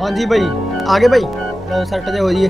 ਹਾਂਜੀ ਭਾਈ ਆ ਗਏ ਭਾਈ ਲਓ ਸੈੱਟ ਜੇ ਹੋ ਜੀਏ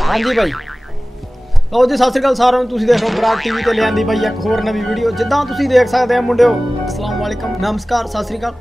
ਹਾਂਜੀ ਭਾਈ ਲਓ ਜੀ ਸਤਿ ਸ੍ਰੀ ਅਕਾਲ ਸਾਰਿਆਂ ਨੂੰ ਤੁਸੀਂ ਦੇਖ ਰਹੇ ਹੋ ਬਰਾਕ ਟੀਵੀ ਤੇ ਲਿਆਂਦੀ ਭਾਈ ਇੱਕ ਹੋਰ ਨਵੀਂ ਵੀਡੀਓ ਜਿੱਦਾਂ ਤੁਸੀਂ ਦੇਖ ਸਕਦੇ ਆ ਮੁੰਡਿਓ ਅਸਲਾਮ ਵਾਲੇਕਮ नमस्कार सत श्रीकाल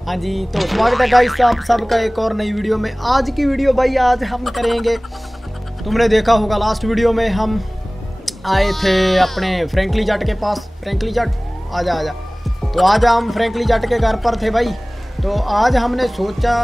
हाँ जी तो स्वागत है गाइस आप सबका एक और नई वीडियो में आज की वीडियो भाई आज हम करेंगे तुमने देखा होगा लास्ट वीडियो में हम आए थे अपने फ्रैंकली जट के पास फ्रैंकली जट आजा आजा तो आज हम फ्रैंकली जट के घर पर थे भाई तो आज हमने सोचा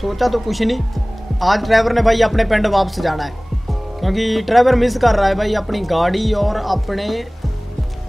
सोचा तो कुछ नहीं आज ड्राइवर ने भाई अपने पिंड वापस जाना है क्योंकि ड्राइवर मिस कर रहा है भाई अपनी गाड़ी और अपने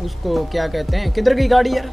उसको क्या कहते हैं किधर की गाड़ी यार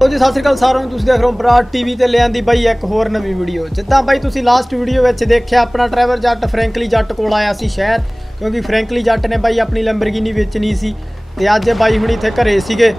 ਲੋ ਜੀ ਸਤਿ ਸ੍ਰੀ ਅਕਾਲ ਸਾਰਿਆਂ ਨੂੰ ਤੁਸੀਂ ਦੇਖ ਰਹੇ ਹੋ ਬਰਾਡ ਟੀਵੀ ਤੇ ਲਿਆਂਦੀ ਬਾਈ ਇੱਕ ਹੋਰ ਨਵੀਂ ਵੀਡੀਓ ਜਿੱਦਾਂ ਬਾਈ ਤੁਸੀਂ ਲਾਸਟ ਵੀਡੀਓ ਵਿੱਚ ਦੇਖਿਆ ਆਪਣਾ ਡਰਾਈਵਰ ਜੱਟ ਫਰੈਂਕਲੀ ਜੱਟ ਕੋਲ ਆਇਆ ਸੀ ਸ਼ਹਿਰ ਕਿਉਂਕਿ ਫਰੈਂਕਲੀ ਜੱਟ ਨੇ ਬਾਈ ਆਪਣੀ ਲੈਂਬਰਗਿਨੀ ਵੇਚਣੀ ਸੀ ਤੇ ਅੱਜ ਬਾਈ ਹੁਣੀ ਇੱਥੇ ਘਰੇ ਸੀਗੇ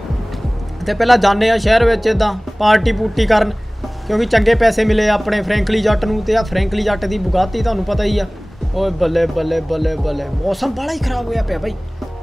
ਤੇ ਪਹਿਲਾਂ ਜਾਂਦੇ ਆ ਸ਼ਹਿਰ ਵਿੱਚ ਇਦਾਂ ਪਾਰਟੀ ਪੂਟੀ ਕਰਨ, ਕਿਉਂਕਿ ਚੰਗੇ ਪੈਸੇ ਮਿਲੇ ਆਪਣੇ ਫਰੈਂਕਲੀ ਜੱਟ ਨੂੰ ਤੇ ਆ ਫਰੈਂਕਲੀ ਜੱਟ ਦੀ ਬੁਗਾਤੀ ਤੁਹਾਨੂੰ ਪਤਾ ਹੀ ਆ। ਓਏ ਬੱਲੇ ਬੱਲੇ ਬੱਲੇ ਬੱਲੇ, ਮੌਸਮ ਬੜਾ ਹੀ ਖਰਾਬ ਹੋਇਆ ਪਿਆ ਬਾਈ।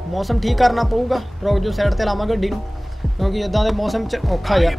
ਮੌਸਮ ਠੀਕ ਕਰਨਾ ਪਊਗਾ, ਰੋਕ ਜੋ ਸਾਈਡ ਤੇ ਲਾਵਾਂ ਗੱਡੀ ਨੂੰ, ਕਿਉਂਕਿ ਇਦਾਂ ਦੇ ਮੌਸਮ 'ਚ ਔਖਾ ਯਾਰ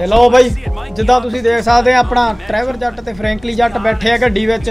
ਤੇ ਬਾਈ, ਜਿੱਦਾਂ ਤੁਸੀਂ ਦੇਖ ਸਕਦੇ ਆ, ਆਪਣਾ ਡਰਾਈਵਰ ਜੱਟ ਤੇ ਫਰੈਂਕਲੀ ਜੱਟ ਬੈਠੇ ਆ ਗੱਡੀ ਵਿੱਚ।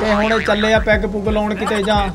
ਤੇ ਹੁਣ ਚੱਲੇ ਆ ਪੈਗ ਪੁੱਗ ਲਾਉਣ ਕਿਤੇ ਜਾਂ,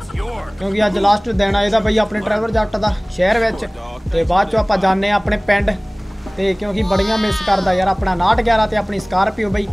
ਕਿਉਂਕਿ ਅੱਜ ਲਾਸਟ ਦਿਨ ਆ ਇਹਦਾ ਬਈ ਆਪਣੇ ਡਰਾਈਵਰ ਜੱਟ ਦਾ ਸ਼ਹਿਰ ਵਿੱਚ। ਤੇ ਬਾਅਦ ਚੋਂ ਆਪਾਂ ਜਾਣੇ ਆ ਆਪਣੇ ਪਿੰਡ। ਤੇ ਕਿਉਂਕਿ ਬੜੀਆਂ ਮਿਸ ਕਰਦਾ ਯਾਰ ਆਪਣਾ 911 ਤੇ ਆਪਣੀ ਸਕਾਰਪੀਓ ਬਈ।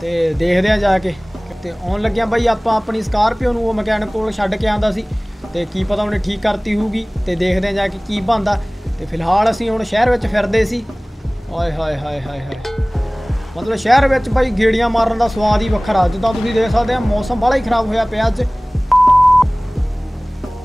ਤੇ ਦੇਖਦੇ ਆ ਜਾ ਕੇ। ਤੇ ਆਉਣ ਲੱਗਿਆ ਬਈ ਆਪਾਂ ਆਪਣੀ ਸਕਾਰਪੀਓ ਨੂੰ ਉਹ ਮਕੈਨਿਕ ਕੋਲ ਛੱਡ ਕੇ ਆਂਦਾ ਸੀ। ਤੇ ਕੀ ਪਤਾ ਉਹਨੇ ਠੀਕ ਕਰਤੀ ਹੋਊਗੀ। ਤੇ ਦੇਖਦੇ ਆ ਜਾ ਕੇ ਕੀ ਬਣਦਾ। ਤੇ ਫਿਲਹਾਲ ਅਸੀਂ ਹੁਣ ਸ਼ਹਿਰ ਵਿੱਚ ਫਿਰਦੇ ਸੀ। ਓਏ ਹਾਏ ਹਾਏ ਹਾਏ ਹਾਏ। ਮਤਲਬ ਸ਼ਹਿਰ ਵਿੱਚ ਭਾਈ ਗੇੜੀਆਂ ਮਾਰਨ ਦਾ ਸਵਾਦ ਹੀ ਵੱਖਰਾ। ਜਿੱਦਾਂ ਤੁਸੀਂ ਦੇਖ ਸਕਦੇ ਆ ਮੌਸਮ ਬੜਾ ਹੀ ਖਰਾਬ ਹੋਇਆ ਪਿਆ ਅੱਜ।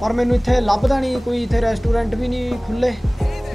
ਪਰ ਮੈਨੂੰ ਇੱਥੇ ਲੱਭਦਾ ਨਹੀਂ ਕੋਈ ਇੱਥੇ ਰੈਸਟੋਰੈਂਟ ਵੀ ਨਹੀਂ ਖੁੱਲੇ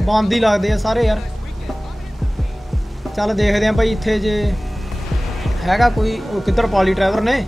ਬੰਦ ਹੀ ਲੱਗਦੇ ਆ ਸਾਰੇ ਯਾਰ। ਚੱਲ ਦੇਖਦੇ ਆ ਭਾਈ ਇੱਥੇ ਜੇ ਹੈਗਾ ਕੋਈ ਉਹ ਕਿੱਧਰ ਪਾਲੀ ਡਰਾਈਵਰ ਨੇ?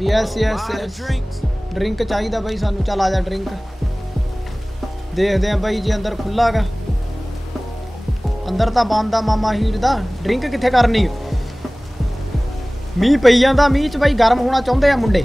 Yes yes. ਡਰਿੰਕ ਚਾਹੀਦਾ ਬਾਈ ਸਾਨੂੰ ਚੱਲ ਆ ਜਾ ਡਰਿੰਕ ਦੇਖਦੇ ਆ ਬਾਈ ਜੇ ਅੰਦਰ ਖੁੱਲਾ ਹੈਗਾ। ਅੰਦਰ ਤਾਂ ਬੰਦ ਆ ਮਾਮਾ ਹੀਰ ਦਾ, ਡਰਿੰਕ ਕਿੱਥੇ ਕਰਨੀ? ਮੀਂਹ ਪਈ ਜਾਂਦਾ, ਮੀਂਹ ਚ ਬਾਈ ਗਰਮ ਹੋਣਾ ਚਾਹੁੰਦੇ ਆ ਮੁੰਡੇ।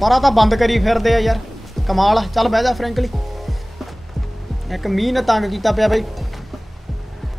ਪਰ ਆ ਤਾਂ ਬੰਦ ਕਰੀ ਫਿਰਦੇ ਆ ਯਾਰ। ਕਮਾਲ ਆ, ਚੱਲ ਬਹਿ ਜਾ ਫਰੈਂਕਲੀ। ਇੱਕ ਮੀਂਹ ਨੇ ਤੰਗ ਕੀਤਾ ਪਿਆ ਬਾਈ।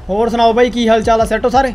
ਹੋਰ ਸੁਣਾਓ ਬਾਈ, ਕੀ ਹਾਲ ਚਾਲ ਆ ਸੈਟੋ ਸਾਰੇ?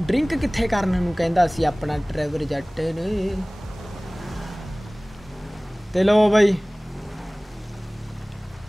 ਡਰਿੰਕ ਕਿੱਥੇ ਕਰਨ ਨੂੰ ਕਹਿੰਦਾ ਸੀ ਆਪਣਾ ਡਰਾਈਵਰ ਜੱਟ ਨੇ? ਤੇ ਲੋ ਬਾਈ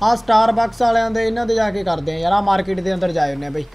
ਆ ਸਟਾਰਬਕਸ ਵਾਲਿਆਂ ਦੇ, ਇਹਨਾਂ ਦੇ ਜਾ ਕੇ ਕਰਦੇ ਆ ਯਾਰ, ਆ ਮਾਰਕੀਟ ਦੇ ਅੰਦਰ ਜਾਏ ਹੁੰਨੇ ਆ ਬਾਈ।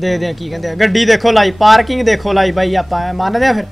ਦੇਖਦੇ ਆ ਕੀ ਕਹਿੰਦੇ ਆ। ਗੱਡੀ ਦੇਖੋ ਲਾਈ, ਪਾਰਕਿੰਗ ਦੇਖੋ ਲਾਈ ਬਾਈ ਆਪਾਂ, ਐਂ ਮੰਨਦੇ ਆ ਫਿਰ?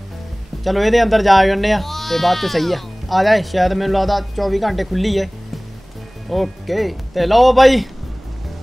ਚਲੋ ਇਹਦੇ ਅੰਦਰ ਜਾ ਹੁੰਨੇ ਆ ਤੇ ਬਾਅਦ ਚ ਸਹੀ ਆ। ਆ ਜਾਏ, ਸ਼ਾਇਦ ਮੈਨੂੰ ਲੱਗਦਾ 24 ਘੰਟੇ ਖੁੱਲੀ ਹੈ ਓਕੇ, ਤੇ ਲਓ ਬਾਈ,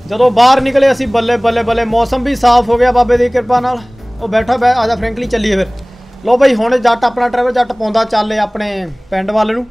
ਜਦੋਂ ਬਾਹਰ ਨਿਕਲੇ ਅਸੀਂ ਬੱਲੇ ਬੱਲੇ ਬੱਲੇ, ਮੌਸਮ ਵੀ ਸਾਫ਼ ਹੋ ਗਿਆ ਬਾਬੇ ਦੀ ਕਿਰਪਾ ਨਾਲ। ਉਹ ਬੈਠਾ, ਬੈ, ਆ ਜਾ ਫਰੈਂਕਲੀ ਚੱਲੀਏ ਫਿਰ। ਲਓ ਬਾਈ, ਹੁਣ ਜੱਟ, ਆਪਣਾ ਡਰਾਈਵਰ ਜੱਟ ਪਾਉਂਦਾ, ਚੱਲੇ ਆਪਣੇ ਪਿੰਡ ਵੱਲ ਨੂੰ।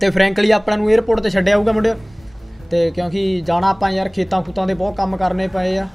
ਤੇ ਫਰੈਂਕਲੀ ਆਪਣਾ ਨੂੰ 에어ਪੋਰਟ ਤੇ ਛੱਡਿਆ ਆਊਗਾ ਮੁੰਡਿਓ। ਤੇ ਕਿਉਂਕਿ ਜਾਣਾ ਆਪਾਂ ਯਾਰ ਖੇਤਾਂ ਖੂਤਾਂ ਦੇ ਬਹੁਤ ਕੰਮ ਕਰਨੇ ਪਏ ਆ।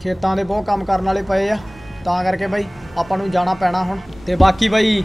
ਖੇਤਾਂ ਦੇ ਬਹੁਤ ਕੰਮ ਕਰਨ ਵਾਲੇ ਪਏ ਆ। ਤਾਂ ਕਰਕੇ ਬਾਈ ਆਪਾਂ ਨੂੰ ਜਾਣਾ ਪੈਣਾ ਹੁਣ। ਤੇ ਬਾਕੀ ਬਾਈ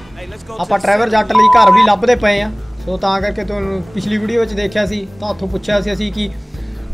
ਆਪਾਂ to ਡਰਾਈਵਰ ਜੱਟ ਲਈ ਘਰ ਵੀ ਲੱਭਦੇ ਪਏ ਆ। ਸੋ ਤਾਂ ਕਰਕੇ ਤੁਹਾਨੂੰ ਪਿਛਲੀ ਵੀਡੀਓ ਵਿੱਚ ਦੇਖਿਆ ਸੀ, ਤਾਂ ਉੱਥੋਂ ਪੁੱਛਿਆ ਸੀ ਅਸੀਂ ਕਿ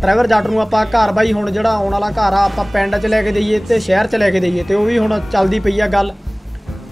ਡਰਾਈਵਰ ਜੱਟ ਨੂੰ ਆਪਾਂ ਘਰ ਬਾਈ ਹੁਣ ਜਿਹੜਾ ਆਉਣ ਵਾਲਾ ਘਰ ਆ, ਆਪਾਂ ਪਿੰਡ 'ਚ ਲੈ ਕੇ ਦਈਏ ਤੇ ਸ਼ਹਿਰ 'ਚ ਲੈ ਕੇ ਦਈਏ ਤੇ ਉਹ ਵੀ ਹੁਣ ਚੱਲਦੀ ਪਈ ਆ ਗੱਲ।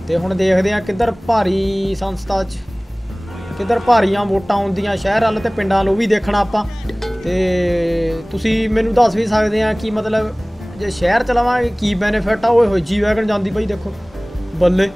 ਤੇ ਹੁਣ ਦੇਖਦੇ ਆ ਕਿੱਧਰ ਭਾਰੀ ਸੰਸਥਾ 'ਚ ਕਿੱਧਰ ਭਾਰੀਆਂ ਵੋਟਾਂ ਆਉਂਦੀਆਂ ਸ਼ਹਿਰ ਵੱਲ ਤੇ ਪਿੰਡਾਂ ਵੱਲ, ਉਹ ਵੀ ਦੇਖਣਾ ਆਪਾਂ। ਤੇ ਤੁਸੀਂ ਮੈਨੂੰ ਦੱਸ ਵੀ ਸਕਦੇ ਆ ਕਿ ਮਤਲਬ ਜੇ ਸ਼ਹਿਰ ਚਲਾਵਾਂਗੇ, ਕੀ ਬੈਨੀਫਿਟ ਆ? ਓਏ ਹੋਏ ਜੀ ਵੈਗਨ ਜਾਂਦੀ ਬਈ ਦੇਖੋ। ਬੱਲੇ,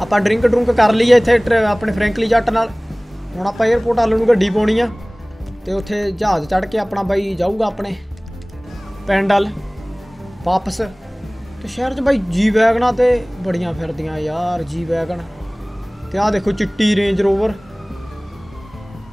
ਆਪਾਂ ਡਰਿੰਕ ਡਰੁੰਕ ਕਰ ਲਈ ਇੱਥੇ, ਟਰ- ਆਪਣੇ ਫਰੈਂਕਲੀ ਜੱਟ ਨਾਲ। ਹੁਣ ਆਪਾਂ 에어ਪੋਰਟ ਵੱਲ ਨੂੰ ਗੱਡੀ ਪਾਉਣੀ ਆ, ਤੇ ਉੱਥੇ ਜਹਾਜ਼ ਚੜ ਕੇ ਆਪਣਾ ਬਾਈ ਜਾਊਗਾ ਆਪਣੇ ਪਿੰਡ ਵੱਲ, ਵਾਪਸ। ਤੇ ਸ਼ਹਿਰ 'ਚ ਬਾਈ ਜੀ ਵੈਗਨਾਂ ਤੇ ਬੜੀਆਂ ਫਿਰਦੀਆਂ, ਯਾਰ ਜੀ ਵੈਗਨ ਤੇ ਆਹ ਦੇਖੋ ਚਿੱਟੀ ਰੇਂਜ ਰੋਵਰ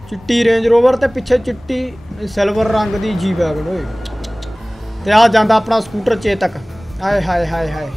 ਚਿੱਟੀ ਰੇਂਜ ਰੋਵਰ ਤੇ ਪਿੱਛੇ ਚਿੱਟੀ ਸਿਲਵਰ ਰੰਗ ਦੀ ਜੀ ਵੈਗਨ ਓਏ। ਤੇ ਆ ਜਾਂਦਾ ਆਪਣਾ ਸਕੂਟਰ ਚੇਤਕ। ਆਏ ਹਾਏ ਹਾਏ ਹਾਏ।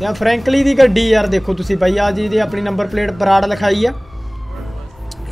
ਤੇ ਆ ਫਰੈਂਕਲੀ ਦੀ ਗੱਡੀ ਯਾਰ ਦੇਖੋ ਤੁਸੀਂ ਬਾਈ ਆ ਜੀ ਦੀ ਆਪਣੀ ਨੰਬਰ ਪਲੇਟ ਬਰਾੜ ਲਿਖਾਈ ਆ।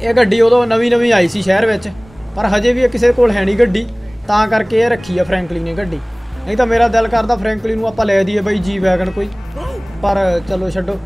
ਇਹ ਗੱਡੀ ਉਦੋਂ ਨਵੀਂ ਨਵੀਂ ਆਈ ਸੀ ਸ਼ਹਿਰ ਵਿੱਚ, ਪਰ ਹਜੇ ਵੀ ਇਹ ਕਿਸੇ ਕੋਲ ਹੈ ਨਹੀਂ ਗੱਡੀ, ਤਾਂ ਕਰਕੇ ਇਹ ਰੱਖੀ ਆ ਫਰੈਂਕਲੀ ਨੇ ਗੱਡੀ। ਨਹੀਂ ਤਾਂ ਮੇਰਾ ਦਿਲ ਕਰਦਾ ਫਰੈਂਕਲੀ ਨੂੰ ਆਪਾਂ ਲੈ ਦਈਏ ਬਾਈ ਜੀ ਵੈਗਨ ਕੋਈ। ਪਰ ਚਲੋ ਛੱਡੋ।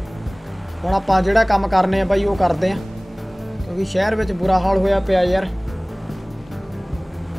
ਹੁਣ ਆਪਾਂ ਜਿਹੜਾ ਕੰਮ ਕਰਨੇ ਆ ਬਾਈ, ਉਹ ਕਰਦੇ ਆ। ਕਿਉਂਕਿ ਸ਼ਹਿਰ ਵਿੱਚ ਬੁਰਾ ਹਾਲ ਹੋਇਆ ਪਿਆ ਯਾਰ।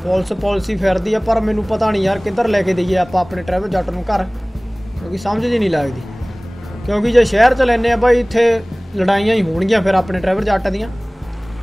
ਪੁਲਿਸ, ਪਾਲਿਸੀ ਫਿਰਦੀ ਆ, ਪਰ ਮੈਨੂੰ ਪਤਾ ਨਹੀਂ ਯਾਰ ਕਿੱਧਰ ਲੈ ਕੇ ਦਈਏ ਆਪਾਂ ਆਪਣੇ ਟਰੈਵਲ ਜੱਟ ਨੂੰ ਘਰ, ਕਿਉਂਕਿ ਸਮਝ ਜੀ ਨਹੀਂ ਲੱਗਦੀ। ਕਿਉਂਕਿ ਜੇ ਸ਼ਹਿਰ ਚ ਲੈਨੇ ਆ ਬਾਈ, ਇੱਥੇ ਲੜਾਈਆਂ ਹੀ ਹੋਣਗੀਆਂ ਫਿਰ ਆਪਣੇ ਟਰੈਵਲ ਜੱਟ ਦੀਆਂ।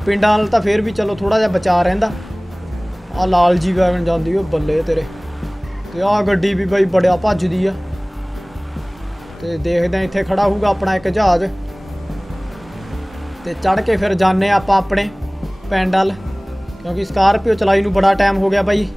ਪਿੰਡਾਂ ਨਾਲ ਤਾਂ ਫਿਰ ਵੀ ਚਲੋ ਥੋੜਾ ਜਿਹਾ ਬਚਾ ਰਹਿੰਦਾ। ਆ ਲਾਲ ਜੀ ਵੈਗਨ ਜਾਂਦੀ ਉਹ ਬੱਲੇ ਤੇਰੇ। ਤੇ ਆ ਗੱਡੀ ਵੀ ਬਾਈ ਬੜਿਆ ਭੱਜਦੀ ਆ। ਤੇ ਦੇਖਦੇ ਆ ਇੱਥੇ ਖੜਾ ਹੋਊਗਾ ਆਪਣਾ ਇੱਕ ਜਹਾਜ਼। ਤੇ ਚੜ ਕੇ ਫਿਰ ਜਾਣੇ ਆਪਾਂ ਆਪਣੇ ਪਿੰਡ ਵੱਲ, ਕਿਉਂਕਿ ਸਕਾਰਪੀਓ ਚਲਾਈ ਨੂੰ ਬੜਾ ਟਾਈਮ ਹੋ ਗਿਆ ਬਾਈ।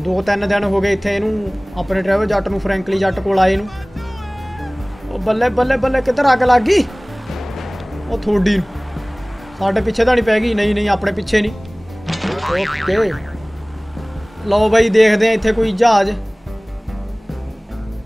ਦੋ ਤਿੰਨ ਦਿਨ ਹੋ ਗਏ ਇੱਥੇ ਇਹਨੂੰ, ਆਪਣੇ ਡਰਾਈਵਰ ਜੱਟ ਨੂੰ, ਫਰੈਂਕਲੀ ਜੱਟ ਕੋਲ ਆਏ ਨੂੰ। ਉਹ ਬੱਲੇ ਬੱਲੇ ਬੱਲੇ ਕਿੱਧਰ ਅੱਗ ਲੱਗ ਗਈ? ਉਹ ਥੋੜੀ ਨੂੰ। ਸਾਡੇ ਪਿੱਛੇ ਤਾਂ ਨਹੀਂ ਪੈ ਗਈ, ਨਹੀਂ ਨਹੀਂ, ਆਪਣੇ ਪਿੱਛੇ ਨਹੀਂ। ਓਕੇ। ਲਓ ਬਾਈ, ਦੇਖਦੇ ਆ ਇੱਥੇ ਕੋਈ ਜਹਾਜ਼।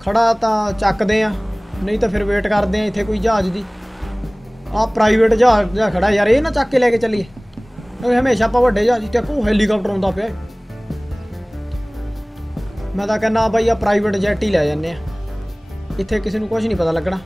ਖੜਾ ਤਾਂ ਚੱਕਦੇ ਆ ਨਹੀਂ ਤਾਂ ਫਿਰ ਵੇਟ ਕਰਦੇ ਆ ਇੱਥੇ ਕੋਈ ਜਹਾਜ਼ ਦੀ। ਆ ਪ੍ਰਾਈਵੇਟ ਜਹਾਜ਼ ਜਿਹਾ ਖੜਾ ਯਾਰ, ਇਹ ਨਾ ਚੱਕ ਕੇ ਲੈ ਕੇ ਚੱਲੀਏ। ਕਿਉਂਕਿ ਹਮੇਸ਼ਾ ਆਪਾਂ ਵੱਡੇ ਜਹਾਜ਼ ਤੇ ਹੈਲੀਕਾਪਟਰ ਆਉਂਦਾ ਪਿਆ ਮੈਂ ਤਾਂ ਕਹਿੰਦਾ ਬਾਈ, ਆ ਪ੍ਰਾਈਵੇਟ ਜੈਟ ਹੀ ਲੈ ਜਾਂਦੇ ਆ। ਇੱਥੇ ਕਿਸੇ ਨੂੰ ਕੁਝ ਨਹੀਂ ਪਤਾ ਲੱਗਣਾ।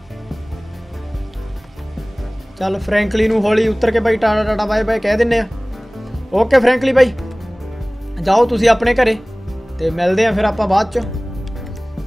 ਚੱਲ ਫਰੈਂਕਲੀ ਨੂੰ ਹੌਲੀ ਉਤਰ ਕੇ ਬਾਈ, ਟਾਟਾ ਟਾਟਾ, ਬਾਏ ਬਾਏ ਕਹਿ ਦਿੰਨੇ ਆ। ਓਕੇ ਫਰੈਂਕਲੀ ਬਾਈ, ਜਾਓ ਤੁਸੀਂ ਆਪਣੇ ਘਰੇ ਤੇ ਮਿਲਦੇ ਆ ਫਿਰ ਆਪਾਂ ਬਾਅਦ ਚ।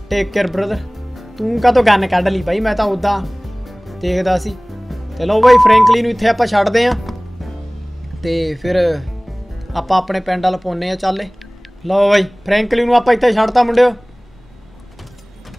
ਟੇਕ ਕੇਅਰ ਬ੍ਰਦਰ ਤੂੰ ਕਾਹਤੋਂ ਗੰਨ ਕੱਢ ਲਈ ਬਾਈ? ਮੈਂ ਤਾਂ ਉਦਾਂ ਦੇਖਦਾ ਸੀ। ਤੇ ਲਓ ਬਾਈ ਫਰੈਂਕਲੀ ਨੂੰ ਇੱਥੇ ਆਪਾਂ ਛੱਡਦੇ ਆ ਤੇ ਫਿਰ ਆਪਾਂ ਆਪਣੇ ਪਿੰਡ ਵੱਲ ਪਾਉਨੇ ਆ ਚੱਲੇ ਲਓ ਬਾਈ ਫਰੈਂਕਲੀ ਨੂੰ ਆਪਾਂ ਇੱਥੇ ਛੱਡਤਾ ਮੁੰਡਿਓ।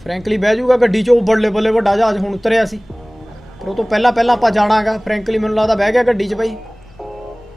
ਫਰੈਂਕਲੀ ਬਹਿ ਜਾਊਗਾ ਗੱਡੀ 'ਚ, ਉਹ ਬੱਲੇ ਬੱਲੇ ਵੱਡਾ ਜਹਾਜ਼ ਹੁਣ ਉਤਰਿਆ ਸੀ। ਪਰ ਉਹ ਤੋਂ ਪਹਿਲਾਂ ਪਹਿਲਾਂ ਆਪਾਂ ਜਾਣਾਗਾ ਫਰੈਂਕਲੀ ਮੈਨੂੰ ਲੱਗਦਾ ਬਹਿ ਗਿਆ ਗੱਡੀ 'ਚ ਬਾਈ।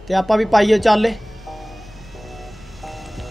ਤੇ ਆਪਾਂ ਵੀ ਪਾਈਏ ਚੱਲੇ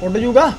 ਉੱਡ ਜੂਗਾ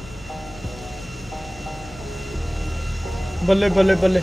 ਬੱਲੇ ਬੱਲੇ ਬੱਲੇ।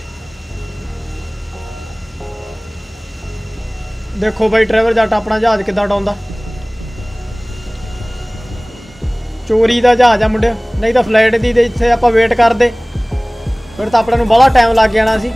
ਦੇਖੋ ਬਾਈ ਡਰਾਈਵਰ ਜੱਟ ਆਪਣਾ ਜਹਾਜ਼ ਕਿੱਦਾਂ ਡਾਉਂਦਾ ਚੋਰੀ ਦਾ ਜਹਾਜ਼ ਆ ਮੁੰਡਿਓ, ਨਹੀਂ ਤਾਂ ਫਲਾਈਟ ਦੀ ਤੇ ਇੱਥੇ ਆਪਾਂ ਵੇਟ ਕਰਦੇ। ਫਿਰ ਤਾਂ ਆਪਾਂ ਨੂੰ ਬੜਾ ਟਾਈਮ ਲੱਗ ਜਾਣਾ ਸੀ।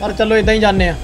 ਪਰ ਚਲੋ ਇਦਾਂ ਹੀ ਜਾਂਦੇ ਆ।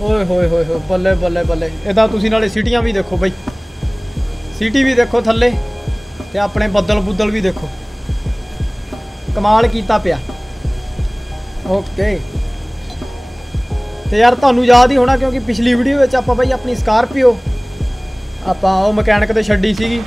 ਓਏ ਹੋਏ ਹੋਏ ਹੋਏ, ਬੱਲੇ ਬੱਲੇ ਬੱਲੇ। ਇਦਾਂ ਤੁਸੀਂ ਨਾਲੇ ਸਿਟੀਆਂ ਵੀ ਦੇਖੋ ਬਾਈ। ਸਿਟੀ ਵੀ ਦੇਖੋ ਥੱਲੇ ਤੇ ਆਪਣੇ ਬੱਦਲ ਬੁੱਦਲ ਵੀ ਦੇਖੋ। ਕਮਾਲ ਕੀਤਾ ਪਿਆ। ਓਕੇ ਤੇ ਯਾਰ ਤੁਹਾਨੂੰ ਯਾਦ ਹੀ ਹੋਣਾ ਕਿਉਂਕਿ ਪਿਛਲੀ ਵੀਡੀਓ ਵਿੱਚ ਆਪਾਂ ਬਾਈ ਆਪਣੀ ਸਕਾਰਪੀਓ ਆਪਾਂ ਉਹ ਮਕੈਨਿਕ ਤੇ ਛੱਡੀ ਸੀਗੀ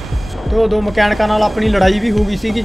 ਤੇ ਉਹ ਦੋ ਮਕੈਨਿਕਾਂ ਨਾਲ ਆਪਣੀ ਲੜਾਈ ਵੀ ਹੋ ਗਈ ਸੀਗੀ।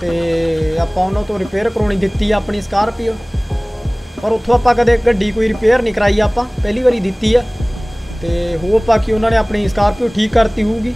ਤੇ ਆਪਾਂ ਉਹਨਾਂ ਤੋਂ ਰਿਪੇਅਰ ਕਰਾਉਣੀ ਦਿੱਤੀ ਆਪਣੀ ਸਕਾਰਪੀਓ ਪਰ ਉੱਥੋਂ ਆਪਾਂ ਕਦੇ ਗੱਡੀ ਕੋਈ ਰਿਪੇਅਰ ਨਹੀਂ ਕਰਾਈ ਆਪਾਂ, ਪਹਿਲੀ ਵਾਰੀ ਦਿੱਤੀ ਆ। ਤੇ ਹੋਪ ਆ ਕਿ ਉਹਨਾਂ ਨੇ ਆਪਣੀ ਸਕਾਰਪੀਓ ਠੀਕ ਕਰਤੀ ਹੋਊਗੀ।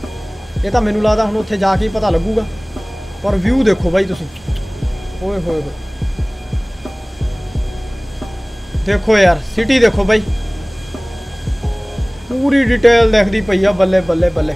ਇਹ ਤਾਂ ਮੈਨੂੰ ਲੱਗਦਾ ਹੁਣ ਉੱਥੇ ਜਾ ਕੇ ਹੀ ਪਤਾ ਲੱਗੂਗਾ। ਪਰ ਵਿਊ ਦੇਖੋ ਬਾਈ ਤੁਸੀਂ। ਓਏ ਹੋਏ ਹੋਏ। ਦੇਖੋ ਯਾਰ ਸਿਟੀ ਦੇਖੋ ਬਾਈ। ਪੂਰੀ ਡਿਟੇਲ ਦੇਖਦੀ ਪਈ ਆ, ਬੱਲੇ ਬੱਲੇ ਬੱਲੇ।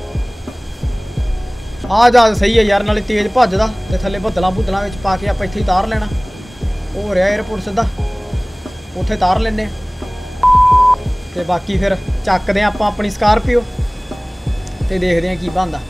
ਆ ਜਾ ਸਹੀ ਹੈ ਯਾਰ, ਨਾਲੇ ਤੇਜ਼ ਭੱਜਦਾ ਤੇ ਥੱਲੇ ਬੱਦਲਾਂ ਬੁੱਦਲਾਂ ਵਿੱਚ ਪਾ ਕੇ ਆਪਾਂ ਇੱਥੇ ਹੀ ਤਾਰ ਲੈਣਾ। ਹੋ ਰਿਹਾ 에어ਪੋਰਟ ਸਿੱਧਾ। ਉੱਥੇ ਤਾਰ ਲੈਨੇ ਆ। ਤੇ ਬਾਕੀ ਫਿਰ ਚੱਕਦੇ ਆ ਆਪਾਂ ਆਪਣੀ ਸਕਾਰਪੀਓ ਤੇ ਦੇਖਦੇ ਆ ਕੀ ਬਣਦਾ।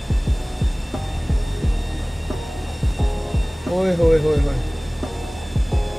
ਓਏ ਹੋਏ ਹੋਏ ਹੋਏ।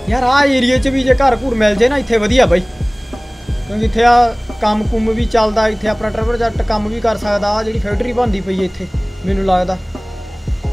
ਯਾਰ ਆ ਏਰੀਆ 'ਚ ਵੀ ਜੇ ਘਰ ਘੂਰ ਮਿਲ ਜੇ ਨਾ ਇੱਥੇ ਵਧੀਆ ਬਾਈ। ਕਿਉਂਕਿ ਇੱਥੇ ਆ ਕੰਮ ਕੁੰਮ ਵੀ ਚੱਲਦਾ, ਇੱਥੇ ਆਪਣਾ ਟਰੈਵਲ ਜੱਟ ਕੰਮ ਵੀ ਕਰ ਸਕਦਾ ਆ ਜਿਹੜੀ ਫੈਕਟਰੀ ਬਣਦੀ ਪਈ ਇੱਥੇ, ਮੈਨੂੰ ਲੱਗਦਾ।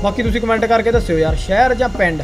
ਬਾਕੀ ਤੁਸੀਂ ਕਮੈਂਟ ਕਰਕੇ ਦੱਸਿਓ ਯਾਰ, ਸ਼ਹਿਰ ਜਾਂ ਪਿੰਡ?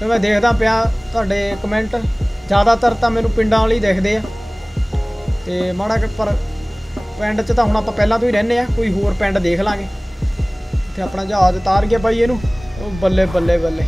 ਤੇ ਮੈਂ ਦੇਖਦਾ ਪਿਆ ਤੁਹਾਡੇ ਕਮੈਂਟ ਜ਼ਿਆਦਾਤਰ ਤਾਂ ਮੈਨੂੰ ਪਿੰਡਾਂ ਵਾਲੇ ਹੀ ਦਿਖਦੇ ਆ। ਤੇ ਮਾੜਾ ਪਰ ਪਿੰਡ 'ਚ ਤਾਂ ਹੁਣ ਆਪਾਂ ਪਹਿਲਾਂ ਤੋਂ ਹੀ ਰਹਿੰਦੇ ਆ, ਕੋਈ ਹੋਰ ਪਿੰਡ ਦੇਖ ਲਾਂਗੇ। ਤੇ ਆਪਣਾ ਜਹਾਜ਼ ਉਤਾਰ ਗਿਆ ਬਾਈ ਇਹਨੂੰ, ਉਹ ਬੱਲੇ ਬੱਲੇ ਬੱਲੇ।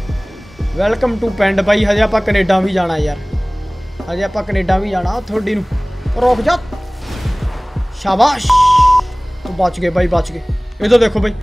ਵੈਲਕਮ ਟੂ ਪਿੰਡ ਬਾਈ, ਹਜੇ ਆਪਾਂ ਕੈਨੇਡਾ ਵੀ ਜਾਣਾ ਯਾਰ। ਹਜੇ ਆਪਾਂ ਕੈਨੇਡਾ ਵੀ ਜਾਣਾ ਥੋੜੀ ਨੂੰ। ਰੁਕ ਜਾ। ਸ਼ਾਬਾਸ਼। ਤੂੰ ਬਚ ਗਏ ਬਾਈ, ਬਚ ਗਏ। ਇਧਰ ਦੇਖੋ ਬਾਈ।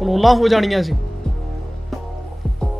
ਕਲੋਲਾ ਹੋ ਜਾਣੀਆਂ ਸੀ।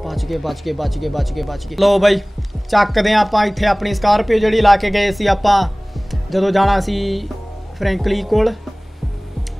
ਬਚ ਗਏ ਬਚ ਗਏ ਬਚ ਗਏ ਬਚ ਗਏ ਬਚ ਗਏ। ਲੋ ਬਾਈ, ਚੱਕਦੇ ਆ ਆਪਾਂ ਇੱਥੇ ਆਪਣੀ ਸਕਾਰਪੀਓ ਜਿਹੜੀ ਲਾ ਕੇ ਗਏ ਸੀ ਆਪਾਂ। ਜਦੋਂ ਜਾਣਾ ਸੀ ਫਰੈਂਕਲੀ ਕੋਲ।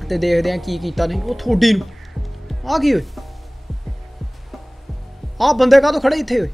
ਤੇ ਦੇਖਦੇ ਆ ਕੀ ਕੀਤਾ ਨਹੀਂ ਉਹ ਥੋੜੀ ਨੂੰ। ਆ ਕੀ ਹੋਏ ਆ ਬੰਦੇ ਕਾਹਤੋਂ ਖੜੇ ਇੱਥੇ? ਹੋਏ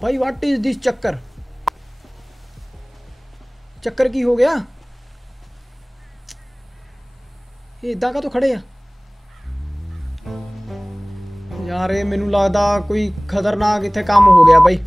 ਭਾਈ ਵਾਟ ਇਜ਼ ਦਿਸ ਚੱਕਰ? ਚੱਕਰ ਕੀ ਹੋ ਗਿਆ? ਇਹ ਇਦਾਂ ਕਾਹਤੋਂ ਖੜੇ ਆ? ਯਾਰ, ਇਹ ਮੈਨੂੰ ਲੱਗਦਾ ਕੋਈ ਖਤਰਨਾਕ ਇੱਥੇ ਕੰਮ ਹੋ ਗਿਆ ਬਾਈ।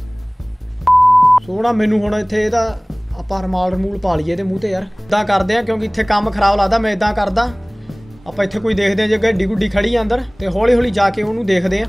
ਸੋਹਣਾ ਮੈਨੂੰ ਹੁਣ ਇੱਥੇ ਇਹਦਾ ਆਪਾਂ ਰਮਾਲ ਰਮੂਲ ਪਾ ਲਈਏ ਇਹਦੇ ਮੂੰਹ ਤੇ ਯਾਰ। ਇਦਾਂ ਕਰਦੇ ਆ, ਕਿਉਂਕਿ ਇੱਥੇ ਕੰਮ ਖਰਾਬ ਲੱਗਦਾ, ਮੈਂ ਇਦਾਂ ਕਰਦਾ। ਆਪਾਂ ਇੱਥੇ ਕੋਈ ਦੇਖਦੇ ਆ ਜੇ ਗੱਡੀ ਗੁੱਡੀ ਖੜੀ ਆ ਅੰਦਰ ਤੇ ਹੌਲੀ ਹੌਲੀ ਜਾ ਕੇ ਉਹਨੂੰ ਦੇਖਦੇ ਆ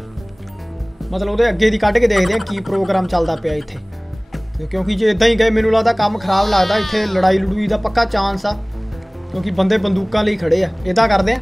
ਮਤਲਬ ਉਹਦੇ ਅੱਗੇ ਦੀ ਕੱਢ ਕੇ ਦੇਖਦੇ ਆ ਕੀ ਪ੍ਰੋਗਰਾਮ ਚੱਲਦਾ ਪਿਆ ਇੱਥੇ। ਤੇ ਕਿਉਂਕਿ ਜੇ ਇਦਾਂ ਹੀ ਗਏ, ਮੈਨੂੰ ਲੱਗਦਾ ਕੰਮ ਖਰਾਬ ਲੱਗਦਾ, ਇੱਥੇ ਲੜਾਈ ਲੜੂਈ ਦਾ ਪੱਕਾ ਚਾਂਸ ਆ। ਕਿਉਂਕਿ ਬੰਦੇ ਬੰਦੂਕਾਂ ਲਈ ਖੜੇ ਆ। ਇਦਾਂ ਕਰਦੇ ਆ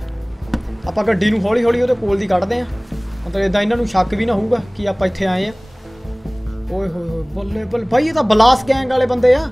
ਆਪਾਂ ਗੱਡੀ ਨੂੰ ਹੌਲੀ ਹੌਲੀ ਉਹਦੇ ਕੋਲ ਦੀ ਕੱਢਦੇ ਆ ਮਤਲਬ ਇਦਾਂ ਇਹਨਾਂ ਨੂੰ ਸ਼ੱਕ ਵੀ ਨਾ ਹੋਊਗਾ ਕਿ ਆਪਾਂ ਇੱਥੇ ਆਏ ਆ ਓਏ ਹੋਏ ਹੋਏ, ਬੱਲੇ ਬੱਲੇ ਭਾਈ ਇਹ ਤਾਂ ਬਲਾਸ ਗੈਂਗ ਵਾਲੇ ਬੰਦੇ ਆ।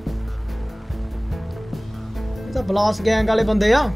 ਇਹ ਤਾਂ ਬਲਾਸ ਗੈਂਗ ਵਾਲੇ ਬੰਦੇ ਆ।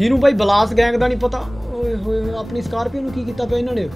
ਜਿਹਨੂੰ ਬਾਈ ਬਲਾਸ ਗੈਂਗ ਦਾ ਨਹੀਂ ਪਤਾ, ਓਏ ਹੋਏ ਹੋਏ, ਆਪਣੀ ਸਕਾਰਪੀਓ ਨੂੰ ਕੀ ਕੀਤਾ ਪਿਆ ਇਹਨਾਂ ਨੇ?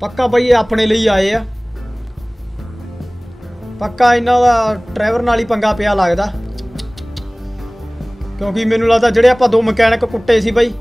ਪੱਕਾ ਭਾਈ ਇਹ ਆਪਣੇ ਲਈ ਆਏ ਆ। ਪੱਕਾ ਇਹਨਾਂ ਦਾ ਡਰਾਈਵਰ ਨਾਲ ਹੀ ਪੰਗਾ ਪਿਆ ਲੱਗਦਾ। ਕਿਉਂਕਿ ਮੈਨੂੰ ਲੱਗਦਾ ਜਿਹੜੇ ਆਪਾਂ ਦੋ ਮਕੈਨਿਕ ਕੁੱਟੇ ਸੀ ਬਾਈ,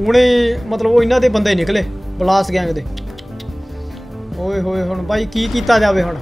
ਉਹਨੇ ਮਤਲਬ ਉਹ ਇਹਨਾਂ ਦੇ ਬੰਦੇ ਨਿਕਲੇ ਬਲਾਸ ਗੈਂਗ ਦੇ। ਓਏ ਹੋਏ, ਹੁਣ ਬਾਈ ਕੀ ਕੀਤਾ ਜਾਵੇ ਹੁਣ?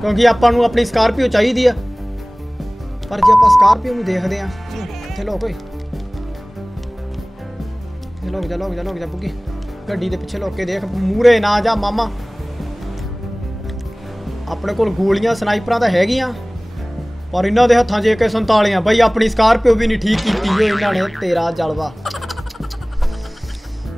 ਕਿਉਂਕਿ ਆਪਾਂ ਨੂੰ ਆਪਣੀ ਸਕਾਰਪੀਓ ਚਾਹੀਦੀ ਆ। ਪਰ ਜੇ ਆਪਾਂ ਸਕਾਰਪੀਓ ਨੂੰ ਦੇਖਦੇ ਆ ਇੱਥੇ ਲੋਕ ਓਏ ਇੱਥੇ ਲੋਕ ਜਾ ਲੋਕ ਜਾ ਲੋਕ ਜਾ ਬੁੱਗੇ। ਗੱਡੀ ਦੇ ਪਿੱਛੇ ਲੋਕ ਕੇ ਦੇਖ ਮੂਰੇ ਨਾ ਜਾ ਮਾਮਾ। ਆਪਣੇ ਕੋਲ ਗੋਲੀਆਂ, ਸਨਾਈਪਰਾਂ ਤਾਂ ਹੈਗੀਆਂ, ਪਰ ਇਹਨਾਂ ਦੇ ਹੱਥਾਂ 'ਚ AK47 ਆ ਬਾਈ ਆਪਣੀ ਸਕਾਰਪੀਓ ਵੀ ਨਹੀਂ ਠੀਕ ਕੀਤੀ ਓ ਇਹਨਾਂ ਨੇ, ਤੇਰਾ ਜਲਵਾ।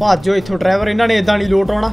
ਭਾਜੋ ਇੱਥੋਂ ਡਰਾਈਵਰ, ਇਹਨਾਂ ਨੇ ਇਦਾਂ ਨਹੀਂ ਲੋਟ ਆਉਣਾ।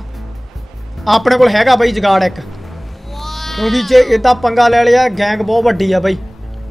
ਆਪਣੇ ਕੋਲ ਹੈਗਾ ਬਾਈ ਜਗਾੜ ਇੱਕ। ਕਿਉਂਕਿ ਜੇ ਇਦਾਂ ਪੰਗਾ ਲੈ ਲਿਆ, ਗੈਂਗ ਬਹੁਤ ਵੱਡੀ ਆ ਬਈ।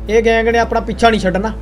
ਇਹ ਗੈਂਗ ਨੇ ਆਪਣਾ ਪਿੱਛਾ ਨਹੀਂ ਛੱਡਣਾ।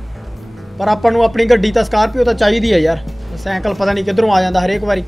ਪਰ ਆਪਾਂ ਨੂੰ ਆਪਣੀ ਗੱਡੀ ਤਾਂ ਸਕਾਰਪੀਓ ਤਾਂ ਚਾਹੀਦੀ ਹੈ ਯਾਰ। ਸਾਈਕਲ ਪਤਾ ਨਹੀਂ ਕਿੱਧਰੋਂ ਆ ਜਾਂਦਾ ਹਰੇਕ ਵਾਰੀ।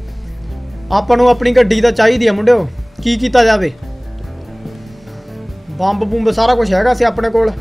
ਆਪਾਂ ਨੂੰ ਆਪਣੀ ਗੱਡੀ ਤਾਂ ਚਾਹੀਦੀ ਹੈ ਮੁੰਡਿਓ। ਕੀ ਕੀਤਾ ਜਾਵੇ? ਬੰਬ ਬੁੰਬ ਸਾਰਾ ਕੁਝ ਹੈਗਾ ਸੀ ਆਪਣੇ ਕੋਲ।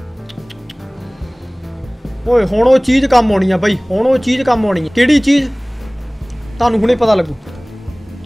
ਓਏ, ਹੁਣ ਉਹ ਚੀਜ਼ ਕੰਮ ਆਉਣੀ ਆ ਬਾਈ। ਹੁਣ ਉਹ ਚੀਜ਼ ਕੰਮ ਆਉਣੀ ਆ। ਕਿਹੜੀ ਚੀਜ਼? ਤੁਹਾਨੂੰ ਹੁਣੇ ਪਤਾ ਲੱਗੂ।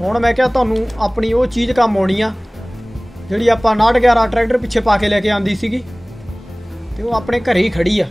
ਹੁਣ ਮੈਂ ਕਿਹਾ ਤੁਹਾਨੂੰ ਆਪਣੀ ਉਹ ਚੀਜ਼ ਕੰਮ ਆਉਣੀ ਆ, ਜਿਹੜੀ ਆਪਾਂ 911 ਟਰੈਕਟਰ ਪਿੱਛੇ ਪਾ ਕੇ ਲੈ ਕੇ ਆਂਦੀ ਸੀਗੀ। ਤੇ ਉਹ ਆਪਣੇ ਘਰੇ ਹੀ ਖੜੀ ਆ।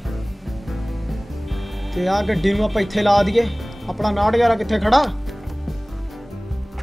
ਤੇ ਆ ਗੱਡੀ ਨੂੰ ਆਪਾਂ ਇੱਥੇ ਲਾ ਦਈਏ। ਆਪਣਾ 911 ਕਿੱਥੇ ਖੜਾ?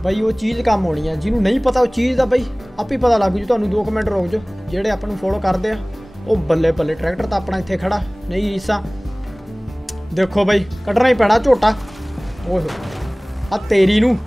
ਬਈ ਉਹ ਚੀਜ਼ ਕੰਮ ਆਉਣੀ ਆ। ਜਿਹਨੂੰ ਨਹੀਂ ਪਤਾ ਉਹ ਚੀਜ਼ ਦਾ ਬਾਈ, ਆਪੇ ਪਤਾ ਲੱਗ ਜੂ। ਤੁਹਾਨੂੰ 2 ਮਿੰਟ ਰੋਕ ਜਾਓ। ਜਿਹੜੇ ਆਪਾਂ ਨੂੰ ਫੋਲੋ ਕਰਦੇ ਆ, ਉਹ ਬੱਲੇ ਬੱਲੇ ਟਰੈਕਟਰ ਤਾਂ ਆਪਣਾ ਇੱਥੇ ਖੜਾ। ਨਹੀਂ ਰੀਸਾ। ਦੇਖੋ ਬਾਈ, ਕੱਢਣਾ ਹੀ ਪੈਣਾ ਝੋਟਾ। ਓਏ ਹੋਏ। ਆ ਤੇਰੀ ਨੂੰ।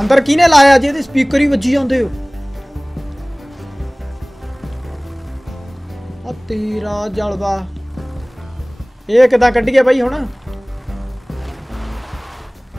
ਅੰਦਰ ਕਿਹਨੇ ਲਾਇਆ ਜੀ ਇਹਦੇ ਸਪੀਕਰ ਹੀ ਵੱਜੀ ਜਾਂਦੇ ਹੋ? ਤੀਰਾ ਜਲਵਾ। ਇਹ ਕਿਦਾਂ ਕੱਢੀਏ ਬਾਈ ਹੁਣ?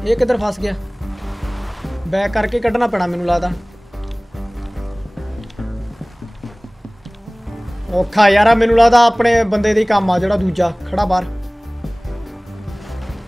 ਇਹ ਕਿੱਧਰ ਫਸ ਗਿਆ? ਬੈਕ ਕਰਕੇ ਕੱਢਣਾ ਪੈਣਾ ਮੈਨੂੰ ਲੱਗਦਾ। ਔਖਾ ਯਾਰ ਮੈਨੂੰ ਲੱਗਦਾ ਆਪਣੇ ਬੰਦੇ ਦੇ ਕੰਮ ਆ ਜਿਹੜਾ ਦੂਜਾ, ਖੜਾ ਬਾਹਰ।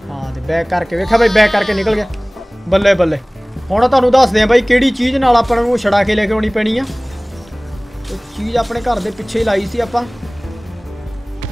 ਹਾਂ ਤੇ ਬੈਕ ਕਰਕੇ ਵੇਖਿਆ ਬਈ, ਬੈਕ ਕਰਕੇ ਨਿਕਲ ਗਿਆ। ਬੱਲੇ ਬੱਲੇ। ਹੁਣ ਤੁਹਾਨੂੰ ਦੱਸਦੇ ਆ ਬਾਈ ਕਿਹੜੀ ਚੀਜ਼ ਨਾਲ ਆਪਾਂ ਨੂੰ ਛੜਾ ਕੇ ਲੈ ਕੇ ਆਉਣੀ ਪੈਣੀ ਆ। ਉਹ ਚੀਜ਼ ਆਪਣੇ ਘਰ ਦੇ ਪਿੱਛੇ ਹੀ ਲਾਈ ਸੀ ਆਪਾਂ।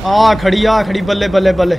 ਆ ਖੜੀ ਆ ਖੜੀ, ਬੱਲੇ ਬੱਲੇ ਬੱਲੇ।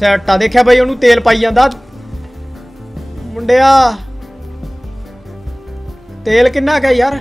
ਸੈਟ ਆ ਦੇਖਿਆ ਬਾਈ, ਉਹਨੂੰ ਤੇਲ ਪਾਈ ਜਾਂਦਾ। ਮੁੰਡਿਆ, ਤੇਲ ਕਿੰਨਾ ਕਾ ਯਾਰ?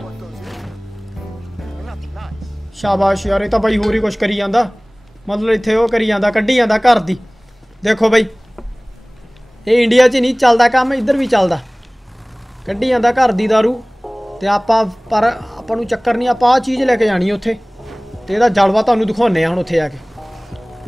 ਸ਼ਾਬਾਸ਼ ਯਾਰ, ਇਹ ਤਾਂ ਬਾਈ ਹੋਰ ਹੀ ਕੁਛ ਕਰੀ ਜਾਂਦਾ। ਮਤਲਬ ਇੱਥੇ ਉਹ ਕਰੀ ਜਾਂਦਾ, ਕੱਢੀ ਜਾਂਦਾ ਘਰ ਦੀ। ਦੇਖੋ ਬਾਈ, ਇਹ ਇੰਡੀਆ 'ਚ ਨਹੀਂ ਚੱਲਦਾ ਕੰਮ, ਇੱਧਰ ਵੀ ਚੱਲਦਾ। ਕੱਢੀ ਜਾਂਦਾ ਘਰ ਦੀ ਦਾਰੂ ਤੇ ਆਪਾਂ ਪਰ ਆਪਾਂ ਨੂੰ ਚੱਕਰ ਨਹੀਂ, ਆਪਾਂ ਆ ਚੀਜ਼ ਲੈ ਕੇ ਜਾਣੀ ਉੱਥੇ। ਤੇ ਇਹਦਾ ਜਲਵਾ ਤੁਹਾਨੂੰ ਦਿਖਾਉਨੇ ਆ ਹੁਣ ਉੱਥੇ ਆ ਕੇ।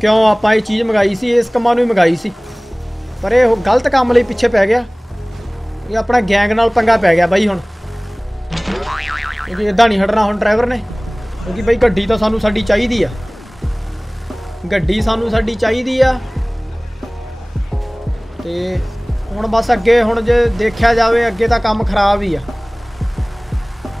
ਕਿਉਂ ਆਪਾਂ ਇਹ ਚੀਜ਼ ਮੰਗਾਈ ਸੀ, ਇਸ ਕੰਮਾਂ ਨੂੰ ਹੀ ਮੰਗਾਈ ਸੀ? ਪਰ ਇਹ ਉਹ ਗਲਤ ਕੰਮ ਲਈ ਪਿੱਛੇ ਪੈ ਗਿਆ। ਇਹ ਆਪਣਾ ਗੈਂਗ ਨਾਲ ਪੰਗਾ ਪੈ ਗਿਆ ਬਾਈ ਹੁਣ। ਕਿਉਂਕਿ ਇਦਾਂ ਨਹੀਂ ਹਟਣਾ ਹੁਣ ਡਰਾਈਵਰ ਨੇ। ਕਿਉਂਕਿ ਬਾਈ ਗੱਡੀ ਤਾਂ ਸਾਨੂੰ ਸਾਡੀ ਚਾਹੀਦੀ ਆ। ਗੱਡੀ ਸਾਨੂੰ ਸਾਡੀ ਚਾਹੀਦੀ ਆ। ਤੇ ਹੁਣ ਬਸ ਅੱਗੇ ਹੁਣ ਜੇ ਦੇਖਿਆ ਜਾਵੇ, ਅੱਗੇ ਤਾਂ ਕੰਮ ਖਰਾਬ ਹੀ ਆ।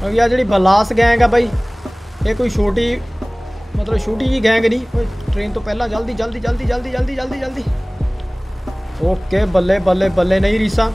ਕਿਉਂਕਿ ਆ ਜਿਹੜੀ ਬਲਾਸ ਗੈਂਗ ਆ ਬਾਈ, ਇਹ ਕੋਈ ਛੋਟੀ ਮਤਲਬ ਛੋਟੀ ਜੀ ਗੈਂਗ ਨਹੀਂ, ਓਏ ਟ੍ਰੇਨ ਤੋਂ ਪਹਿਲਾਂ ਜਲਦੀ ਜਲਦੀ ਜਲਦੀ ਜਲਦੀ ਜਲਦੀ ਜਲਦੀ ਜਲਦੀ। ਓਕੇ, ਬੱਲੇ ਬੱਲੇ ਬੱਲੇ, ਨਹੀਂ ਰੀਸਾ।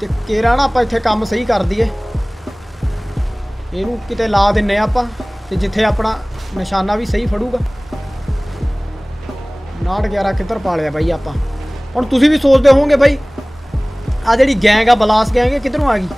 ਤੇ ਕੇਰਾ ਨਾ ਆਪਾਂ ਇੱਥੇ ਕੰਮ ਸਹੀ ਕਰ ਦਈਏ। ਇਹਨੂੰ ਕਿਤੇ ਲਾ ਦਿੰਨੇ ਆ ਆਪਾਂ, ਤੇ ਜਿੱਥੇ ਆਪਣਾ ਨਿਸ਼ਾਨਾ ਵੀ ਸਹੀ ਫੜੂਗਾ। 911 ਕਿੱਧਰ ਪਾ ਲਿਆ ਬਾਈ ਆਪਾਂ। ਹੁਣ ਤੁਸੀਂ ਵੀ ਸੋਚਦੇ ਹੋਵੋਗੇ ਬਾਈ ਆ ਜਿਹੜੀ ਗੈਂਗ ਆ ਬਲਾਸ ਗੈਂਗ, ਇਹ ਕਿੱਧਰੋਂ ਆ ਗਈ?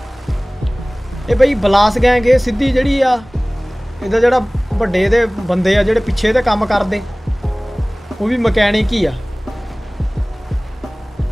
ਇਹ ਬਾਈ ਬਲਾਸ ਗੈਂਗ, ਇਹ ਸਿੱਧੀ ਜਿਹੜੀ ਆ ਇਹਦਾ ਜਿਹੜਾ ਵੱਡੇ ਦੇ ਬੰਦੇ ਆ, ਜਿਹੜੇ ਪਿੱਛੇ ਇਹਦੇ ਕੰਮ ਕਰਦੇ, ਉਹ ਵੀ ਮਕੈਨਿਕ ਹੀ ਆ।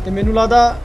ਤੇ ਮੈਨੂੰ ਲੱਗਦਾ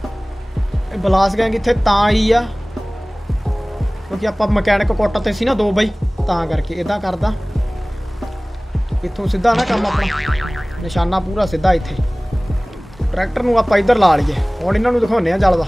ਇਹ ਬਲਾਸ ਗੈਂਗ ਇੱਥੇ ਤਾਂ ਆਈ ਆ, ਕਿਉਂਕਿ ਆਪਾਂ ਮਕੈਨਿਕ ਕੁੱਟ ਤੇ ਸੀ ਨਾ ਦੋ ਬਾਈ, ਤਾਂ ਕਰਕੇ ਇਦਾਂ ਕਰਦਾ। ਇੱਥੋਂ ਸਿੱਧਾ ਨਾ ਕੰਮ ਆਪਣਾ, ਨਿਸ਼ਾਨਾ ਪੂਰਾ ਸਿੱਧਾ ਇੱਥੇ। ਟਰੈਕਟਰ ਨੂੰ ਆਪਾਂ ਇੱਧਰ ਲਾ ਲਈਏ, ਹੁਣ ਇਹਨਾਂ ਨੂੰ ਦਿਖਾਉਨੇ ਆ ਜਲਦਾ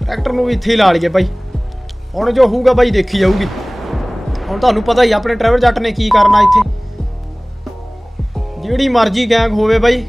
ਟਰੈਕਟਰ ਨੂੰ ਵੀ ਇੱਥੇ ਹੀ ਲਾ ਲਈਏ ਬਾਈ। ਹੁਣ ਜੋ ਹੋਊਗਾ ਬਾਈ ਦੇਖੀ ਜਾਊਗੀ। ਹੁਣ ਤੁਹਾਨੂੰ ਪਤਾ ਹੀ ਆਪਣੇ ਟਰੈਵਲ ਜੱਟ ਨੇ ਕੀ ਕਰਨਾ ਇੱਥੇ। ਜਿਹੜੀ ਮਰਜ਼ੀ ਗੈਂਗ ਹੋਵੇ ਬਾਈ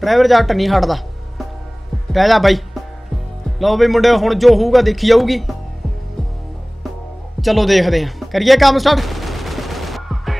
ਟਰੈਵਲ ਜੱਟ ਨਹੀਂ ਹਟਦਾ। ਬਹਿ ਜਾ ਬਾਈ। ਲਓ ਬਈ ਮੁੰਡੇ ਹੁਣ ਜੋ ਹੋਊਗਾ ਦੇਖੀ ਜਾਊਗੀ। ਚਲੋ ਦੇਖਦੇ ਹਾਂ। ਕਰੀਏ ਕੰਮ ਸਟਾਰਟ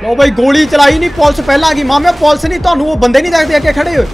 ਲਓ ਬਈ, ਗੋਲੀ ਚਲਾਈ ਨਹੀਂ, ਪੁਲਿਸ ਪਹਿਲਾਂ ਆ ਗਈ। ਮਾਮੇ, ਪੁਲਿਸ ਨਹੀਂ, ਤੁਹਾਨੂੰ ਉਹ ਬੰਦੇ ਨਹੀਂ ਦੇਖਦੇ ਅੱਗੇ ਖੜੇ ਹੋਏ।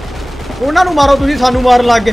ਉਹਨਾਂ ਨੂੰ ਮਾਰੋ ਤੁਸੀਂ, ਸਾਨੂੰ ਮਾਰਨ ਲੱਗ ਗਏ।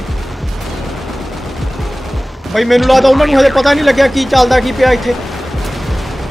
ਬਈ ਮੈਨੂੰ ਲੱਗਦਾ ਉਹਨਾਂ ਨੂੰ ਹਜੇ ਪਤਾ ਨਹੀਂ ਲੱਗਿਆ ਕੀ ਚੱਲਦਾ, ਕੀ ਪਿਆ ਇੱਥੇ।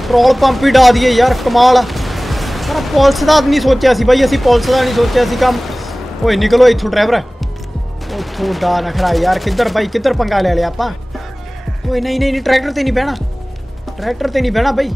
ਪੈਟਰੋਲ ਪੰਪ ਹੀ ਡਾ ਦਈਏ ਯਾਰ, ਕਮਾਲ ਆ। ਪਰ ਪੁਲਿਸ ਦਾ ਨਹੀਂ ਸੋਚਿਆ ਸੀ ਬਈ, ਅਸੀਂ ਪੁਲਿਸ ਦਾ ਨਹੀਂ ਸੋਚਿਆ ਸੀ ਕੰਮ। ਓਏ, ਨਿਕਲੋ ਇੱਥੋਂ ਡਰਾਈਵਰ। ਉੱਥੋਂ ਡਾ ਨਖਰਾ ਯਾਰ, ਕਿੱਧਰ ਬਾਈ, ਕਿੱਧਰ ਪੰਗਾ ਲੈ ਲਿਆ ਆਪਾਂ? ਓਏ, ਨਹੀਂ ਨਹੀਂ ਨਹੀਂ, ਟਰੈਕਟਰ ਤੇ ਨਹੀਂ ਬਹਿਣਾ। ਟਰੈਕਟਰ ਤੇ ਨਹੀਂ ਬਹਿਣਾ ਬਈ।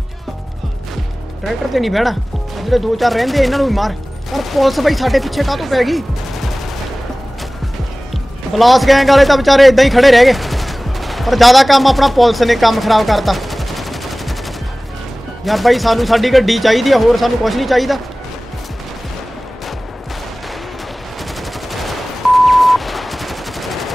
ਟਰੈਕਟਰ ਤੇ ਨਹੀਂ ਬਹਿਣਾ। ਆਹ ਜਿਹੜੇ ਦੋ ਚਾਰ ਰਹਿੰਦੇ, ਇਹਨਾਂ ਨੂੰ ਵੀ ਮਾਰ। ਪਰ ਪੁਲਿਸ ਬਈ ਸਾਡੇ ਪਿੱਛੇ ਕਾਹਤੋਂ ਪੈ ਗਈ? ਬਲਾਸ ਗੈਂਗ ਵਾਲੇ ਤਾਂ ਵਿਚਾਰੇ ਇਦਾਂ ਹੀ ਖੜੇ ਰਹਿ ਗਏ। ਪਰ ਜ਼ਿਆਦਾ ਕੰਮ ਆਪਣਾ ਪੁਲਿਸ ਨੇ ਕੰਮ ਖਰਾਬ ਕਰਤਾ। ਯਾਰ ਬਾਈ ਸਾਨੂੰ ਸਾਡੀ ਗੱਡੀ ਚਾਹੀਦੀ ਆ, ਹੋਰ ਸਾਨੂੰ ਕੁਝ ਨਹੀਂ ਚਾਹੀਦਾ।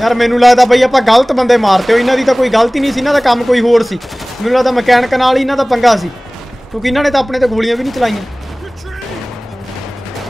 ਯਾਰ ਮੈਨੂੰ ਲੱਗਦਾ ਬਈ ਆਪਾਂ ਗਲਤ ਬੰਦੇ ਮਾਰਤੇ ਹੋ ਇਹਨਾਂ ਦੀ ਤਾਂ ਕੋਈ ਗਲਤੀ ਨਹੀਂ ਸੀ, ਇਹਨਾਂ ਦਾ ਕੰਮ ਕੋਈ ਹੋਰ ਸੀ। ਮੈਨੂੰ ਲੱਗਦਾ ਮਕੈਨਿਕ ਨਾਲ ਹੀ ਇਹਨਾਂ ਦਾ ਪੰਗਾ ਸੀ, ਕਿਉਂਕਿ ਇਹਨਾਂ ਨੇ ਤਾਂ ਆਪਣੇ ਤੇ ਗੋਲੀਆਂ ਵੀ ਨਹੀਂ ਚਲਾਈਆਂ।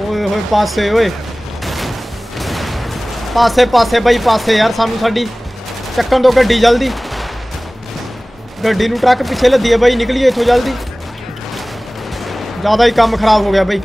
ਓਏ ਹੋਏ, ਪਾਸੇ, ਓਏ। ਪਾਸੇ ਪਾਸੇ ਬਈ, ਪਾਸੇ ਯਾਰ ਸਾਨੂੰ ਸਾਡੀ ਚੱਕਣ ਤੋਂ ਗੱਡੀ ਜਲਦੀ। ਗੱਡੀ ਨੂੰ ਟਰੱਕ ਪਿੱਛੇ ਲੱਦੀ ਹੈ ਬਾਈ ਨਿਕਲੀਏ ਇੱਥੋਂ ਜਲਦੀ। ਜ਼ਿਆਦਾ ਹੀ ਕੰਮ ਖਰਾਬ ਹੋ ਗਿਆ ਬਾਈ।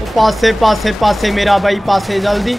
ਉਹ ਪਾਸੇ ਪਾਸੇ ਪਾਸੇ ਮੇਰਾ ਬਾਈ, ਪਾਸੇ ਜਲਦੀ।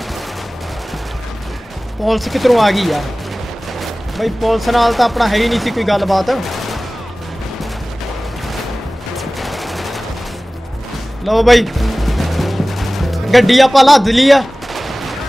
ਪੁਲਿਸ ਕਿੱਧਰੋਂ ਆ ਗਈ ਯਾਰ? ਬਾਈ, ਪੁਲਿਸ ਨਾਲ ਤਾਂ ਆਪਣਾ ਹੈ ਹੀ ਨਹੀਂ ਸੀ ਕੋਈ ਗੱਲਬਾਤ। ਲਓ ਬਾਈ। ਗੱਡੀ ਆਪਾਂ ਲੱਦ ਲਈ ਆ।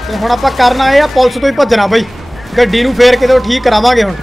ਤੇ ਹੁਣ ਆਪਾਂ ਕਰਨਾ ਇਹ ਆ ਪੁਲਿਸ ਤੋਂ ਹੀ ਭੱਜਣਾ ਬਾਈ। ਗੱਡੀ ਨੂੰ ਫੇਰ ਕਿਤੇ ਠੀਕ ਕਰਾਵਾਂਗੇ ਹੁਣ।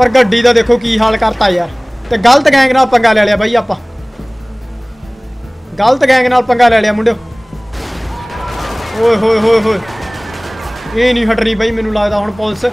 ਪਰ ਗੱਡੀ ਦਾ ਦੇਖੋ ਕੀ ਹਾਲ ਕਰਤਾ ਯਾਰ। ਤੇ ਗਲਤ ਗੈਂਗ ਨਾਲ ਪੰਗਾ ਲੈ ਲਿਆ ਬਾਈ ਆਪਾਂ। ਗਲਤ ਗੈਂਗ ਨਾਲ ਪੰਗਾ ਲੈ ਲਿਆ ਮੁੰਡਿਓ। ਓਏ, ਹੋਏ ਹੋਏ ਹੋਏ। ਇਹ ਨਹੀਂ ਹਟਣੀ ਬਾਈ ਮੈਨੂੰ ਲੱਗਦਾ ਹੁਣ ਪੁਲਿਸ।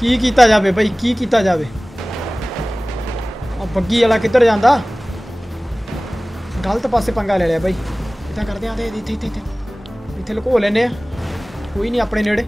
ਕੀ ਕੀਤਾ ਜਾਵੇ ਬਾਈ, ਕੀ ਕੀਤਾ ਜਾਵੇ? ਆ ਬੱਗੀ ਵਾਲਾ ਕਿੱਧਰ ਜਾਂਦਾ? ਗਲਤ ਪਾਸੇ ਪੰਗਾ ਲੈ ਲਿਆ ਬਾਈ। ਇਦਾਂ ਕਰਦੇ ਆ ਤੇ ਇੱਥੇ ਇੱਥੇ ਇੱਥੇ। ਲੁਕੋ ਲੈਨੇ ਆ। ਕੋਈ ਨਹੀਂ ਆਪਣੇ ਨੇੜੇ।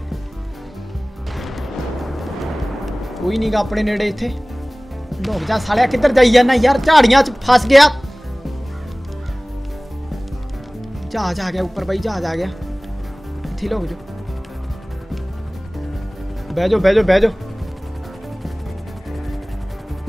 ਕੋਈ ਨਹੀਂਗਾ ਆਪਣੇ ਨੇੜੇ ਇੱਥੇ ਲੋਕ ਜਾ ਸਾਲਿਆ ਕਿੱਧਰ ਜਾਈ ਜਾਂਦਾ ਯਾਰ ਝਾੜੀਆਂ 'ਚ ਫਸ ਗਿਆ ਜਹਾਜ਼ ਆ ਗਿਆ ਉੱਪਰ ਬਾਈ ਜਹਾਜ਼ ਆ ਗਿਆ ਇੱਥੇ ਲੋਕ ਜੋ ਬਹਿ ਜਾਓ ਬਹਿ ਜਾਓ ਬਹਿ ਜਾਓ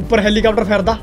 ਉੱਪਰ ਹੈਲੀਕਾਪਟਰ ਫਿਰਦਾ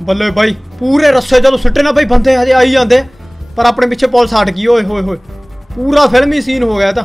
ਬੱਲੇ ਬਾਈ ਪੂਰੇ ਰਸਤੇ ਜਦੋਂ ਸੁੱਟੇ ਨਾ ਬਾਈ ਬੰਦੇ ਹਜੇ ਆਈ ਜਾਂਦੇ ਪਰ ਆਪਣੇ ਪਿੱਛੇ ਪੁਲਿਸ ਹਟ ਗਈ ਓਏ ਹੋਏ ਹੋਏ ਪੂਰਾ ਫਿਲਮੀ ਸੀਨ ਹੋ ਗਿਆ ਇਹ ਤਾਂ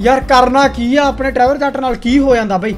ਯਾਰ ਕਰਨਾ ਕੀ ਆ? ਆਪਣੇ ਡਰਾਈਵਰ ਜੱਟ ਨਾਲ ਕੀ ਹੋ ਜਾਂਦਾ ਬਈ?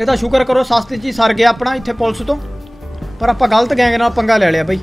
ਇਹ ਤਾਂ ਸ਼ੁਕਰ ਕਰੋ ਸਸਤੇ ਜੀ ਸਰ ਗਿਆ ਆਪਣਾ ਇੱਥੇ ਪੁਲਿਸ ਤੋਂ। ਪਰ ਆਪਾਂ ਗਲਤ ਗੈਂਗ ਨਾਲ ਪੰਗਾ ਲੈ ਲਿਆ ਬਈ।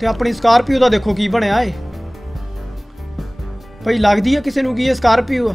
ਤੇ ਆਪਣੀ ਸਕਾਰਪੀਓ ਦਾ ਦੇਖੋ ਕੀ ਬਣਿਆ ਏ। ਬਈ ਲੱਗਦੀ ਆ ਕਿਸੇ ਨੂੰ ਕੀ ਇਹ ਸਕਾਰਪੀਓ ਆ?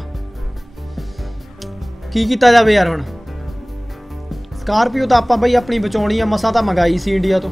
ਕੀ ਕੀਤਾ ਜਾਵੇ ਯਾਰ ਹੁਣ? ਸਕਾਰਪੀਓ ਤਾਂ ਆਪਾਂ ਬਈ ਆਪਣੀ ਬਚਾਉਣੀ ਆ, ਮਸਾ ਤਾਂ ਮੰਗਾਈ ਸੀ ਇੰਡੀਆ ਤੋਂ।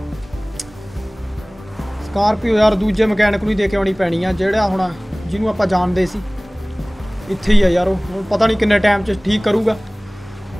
ਸਕਾਰਪੀਓ ਯਾਰ ਦੂਜੇ ਮਕੈਨਿਕ ਨੂੰ ਹੀ ਦੇ ਕੇ ਆਉਣੀ ਪੈਣੀ ਆ, ਜਿਹੜਾ ਹੁਣ ਜਿਹਨੂੰ ਆਪਾਂ ਜਾਣਦੇ ਸੀ। ਇੱਥੇ ਹੀ ਆ ਯਾਰ ਉਹ। ਪਤਾ ਨਹੀਂ ਕਿੰਨੇ ਟਾਈਮ 'ਚ ਠੀਕ ਕਰੂਗਾ।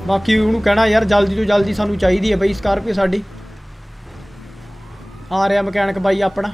ਬਾਕੀ ਉਹਨੂੰ ਕਹਿਣਾ ਯਾਰ, ਜਲਦੀ ਤੋਂ ਜਲਦੀ ਸਾਨੂੰ ਚਾਹੀਦੀ ਹੈ ਬਈ ਸਕਾਰਪੀਓ ਸਾਡੀ। ਆ ਰਿਹਾ ਮਕੈਨਿਕ ਬਾਈ ਆਪਣਾ।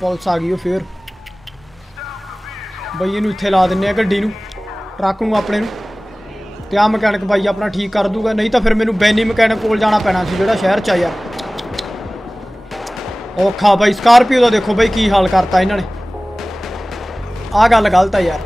ਪੁਲਿਸ ਆ ਗਈ ਉਹ ਫੇਰ। ਬਈ ਇਹਨੂੰ ਇੱਥੇ ਲਾ ਦਿੰਨੇ ਆ ਗੱਡੀ ਨੂੰ, ਟਰੱਕ ਨੂੰ ਆਪਣੇ ਨੂੰ। ਤੇ ਆ ਮਕੈਨਿਕ ਬਾਈ ਆਪਣਾ ਠੀਕ ਕਰ ਦੂਗਾ। ਨਹੀਂ ਤਾਂ ਫਿਰ ਮੈਨੂੰ ਬੈਨੀ ਮਕੈਨਿਕ ਕੋਲ ਜਾਣਾ ਪੈਣਾ ਸੀ ਜਿਹੜਾ ਸ਼ਹਿਰ 'ਚ ਆ ਯਾਰ। ਔਖਾ ਬਾਈ ਸਕਾਰਪੀਓ ਦਾ ਦੇਖੋ ਬਾਈ ਕੀ ਹਾਲ ਕਰਤਾ ਇਹਨਾਂ ਨੇ। ਆ ਗੱਲ ਗਲਤ ਆ ਯਾਰ।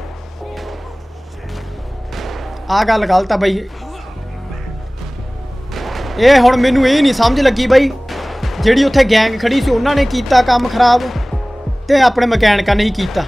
ਆ ਗੱਲ ਗਲਤ ਆ ਬਾਈ। ਇਹ ਹੁਣ ਮੈਨੂੰ ਇਹ ਨਹੀਂ ਸਮਝ ਲੱਗੀ ਬਈ, ਜਿਹੜੀ ਉੱਥੇ ਗੈਂਗ ਖੜੀ ਸੀ, ਉਹਨਾਂ ਨੇ ਕੀਤਾ ਕੰਮ ਖਰਾਬ ਤੇ ਆਪਣੇ ਮਕੈਨਿਕਾਂ ਨੇ ਹੀ ਕੀਤਾ।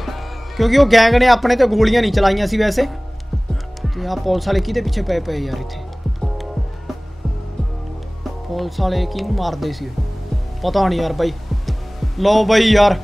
ਕਿਉਂਕਿ ਉਹ ਗੈਂਗ ਨੇ ਆਪਣੇ ਤੇ ਗੋਲੀਆਂ ਨਹੀਂ ਚਲਾਈਆਂ ਸੀ ਵੈਸੇ। ਤੇ ਆ ਪੁਲਿਸ ਵਾਲੇ ਕਿਹਦੇ ਪਿੱਛੇ ਪਏ ਪਏ ਯਾਰ ਇੱਥੇ? ਪੁਲਿਸ ਵਾਲੇ ਕਿਹਨੂੰ ਮਾਰਦੇ ਸੀ ਪਤਾ ਨਹੀਂ ਯਾਰ ਬਾਈ। ਲਓ ਬਾਈ ਯਾਰ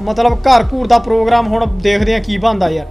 ਮਤਲਬ ਘਰ ਘੂਰ ਦਾ ਪ੍ਰੋਗਰਾਮ ਹੁਣ ਦੇਖਦੇ ਆ ਕੀ ਬਣਦਾ ਯਾਰ।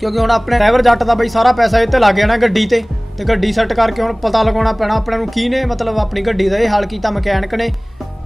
ਕਿਉਂਕਿ ਹੁਣ ਆਪਣੇ ਡਰਾਈਵਰ ਜੱਟ ਦਾ ਬਈ ਸਾਰਾ ਪੈਸਾ ਇੱਥੇ ਲੱਗ ਜਾਣਾ ਗੱਡੀ ਤੇ ਤੇ ਗੱਡੀ ਸੈੱਟ ਕਰਕੇ ਹੁਣ ਪਤਾ ਲਗਾਉਣਾ ਪੈਣਾ ਆਪਣੇ ਨੂੰ ਕੀ ਨੇ, ਮਤਲਬ ਆਪਣੀ ਗੱਡੀ ਦਾ ਇਹ ਹਾਲ ਕੀਤਾ ਮਕੈਨਿਕ ਨੇ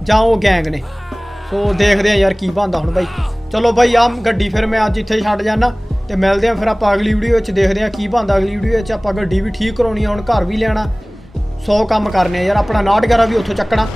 ਜਾਂ ਉਹ ਗੈਂਗ ਨੇ। ਸੋ ਦੇਖਦੇ ਆ ਯਾਰ ਕੀ ਬਣਦਾ ਹੁਣ ਬਾਈ। ਚਲੋ ਬਾਈ ਆ ਗੱਡੀ ਫਿਰ ਮੈਂ ਅੱਜ ਇੱਥੇ ਛੱਡ ਜਾਣਾ ਤੇ ਮਿਲਦੇ ਆ ਫਿਰ ਆਪਾਂ ਅਗਲੀ ਵੀਡੀਓ ਵਿੱਚ, ਦੇਖਦੇ ਆ ਕੀ ਬਣਦਾ ਅਗਲੀ ਵੀਡੀਓ ਵਿੱਚ। ਆਪਾਂ ਗੱਡੀ ਵੀ ਠੀਕ ਕਰਾਉਣੀ ਆ, ਹੁਣ ਘਰ ਵੀ ਲੈਣਾ 100 ਕੰਮ ਕਰਨੇ ਆ ਯਾਰ, ਆਪਣਾ ਨਾਟ ਵੀ ਉੱਥੋਂ ਚੱਕਣਾ,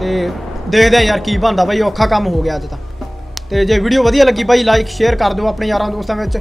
ਤੇ ਦੇਖਦੇ ਆ ਯਾਰ ਕੀ ਬਣਦਾ ਬਾਈ, ਔਖਾ ਕੰਮ ਹੋ ਗਿਆ ਅੱਜ ਤਾਂ। ਤੇ ਜੇ ਵੀਡੀਓ ਵਧੀਆ ਲੱਗੀ ਬਾਈ ਲਾਈਕ ਸ਼ੇਅਰ ਕਰ ਦਿਓ ਆਪਣੇ ਯਾਰਾਂ ਦੋਸਤਾਂ ਵਿੱਚ।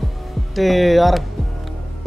ਤੇ ਯਾਰ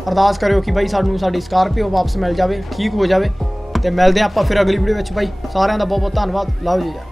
ਅਰਦਾਸ ਕਰਿਓ ਕਿ ਬਾਈ ਸਾਨੂੰ, ਸਾਡੀ ਸਕਾਰਪੀਓ ਵਾਪਸ ਮਿਲ ਜਾਵੇ, ਠੀਕ ਹੋ ਜਾਵੇ। ਤੇ ਮਿਲਦੇ ਆ ਆਪਾਂ ਫਿਰ ਅਗਲੀ ਵੀਡੀਓ ਵਿੱਚ ਬਾਈ। ਸਾਰਿਆਂ ਦਾ ਬਹੁਤ ਬਹੁਤ ਧੰਨਵਾਦ। ਲਵ ਜੀ ਯਾਰ।